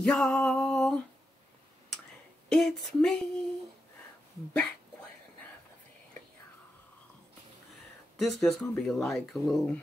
y'all. It's me back with another video. This just gonna be like a little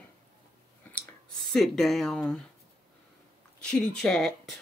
sit down, chitty chat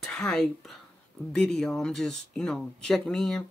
type video. I'm just, you know, checking in.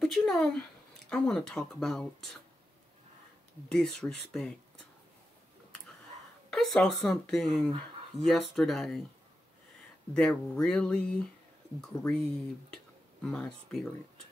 But you know, I want to talk about disrespect. I saw something yesterday that really grieved my spirit.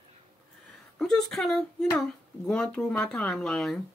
I'm just kind of, you know, going through my timeline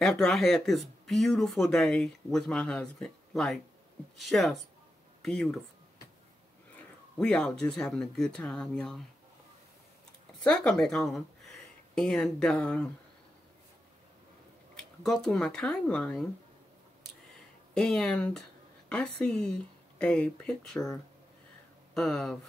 after I had this beautiful day with my husband. Like, just beautiful. We out just having a good time, y'all. So I come back home and uh, go through my timeline and I see a picture of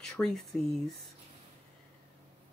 Tracy's,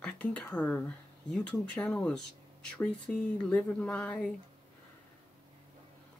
I think her YouTube channel is Tracy Living My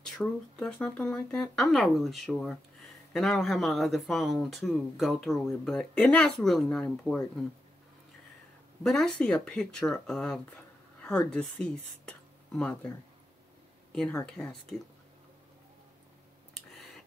Truth or something like that. I'm not really sure. And I don't have my other phone to go through it, but, and that's really not important. But I see a picture of her deceased mother in her casket.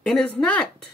And it's not,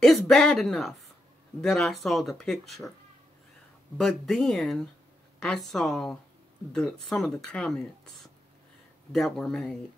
it's bad enough that I saw the picture. But then I saw the some of the comments that were made.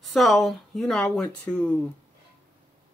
So, you know, I went to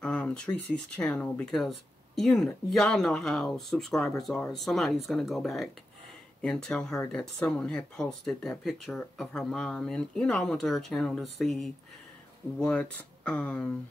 um, Tracy's channel because you y'all know how subscribers are. Somebody's going to go back and tell her that someone had posted that picture of her mom. And, you know, I went to her channel to see what um,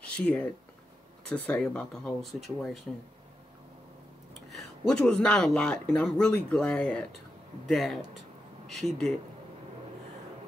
she had to say about the whole situation. Which was not a lot, and I'm really glad that she did.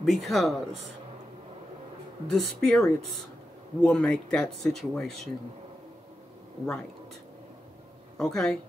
Because the spirits will make that situation right. Okay?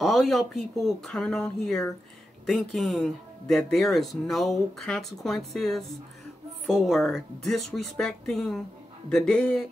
All y'all people coming on here thinking that there is no consequences for disrespecting the dead,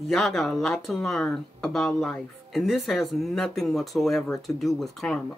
y'all got a lot to learn about life. And this has nothing whatsoever to do with karma.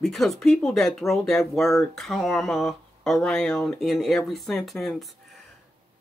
Because people that throw that word karma around in every sentence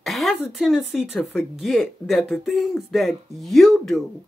has a tendency to forget that the things that you do,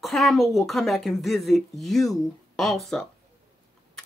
karma will come back and visit you also.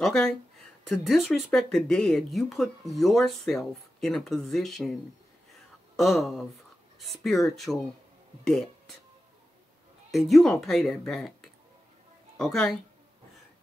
Okay? To disrespect the dead, you put yourself in a position of spiritual debt. And you're going to pay that back. Okay?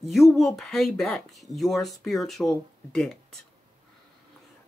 You will pay back your spiritual debt.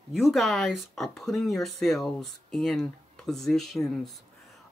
You guys are putting yourselves in positions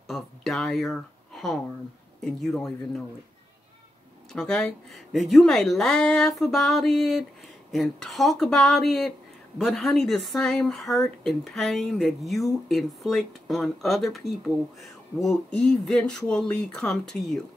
of dire harm and you don't even know it. Okay? Now you may laugh about it and talk about it but honey, the same hurt and pain that you inflict on other people will eventually come to you.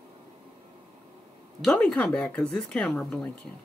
Let me come back because this camera blinking.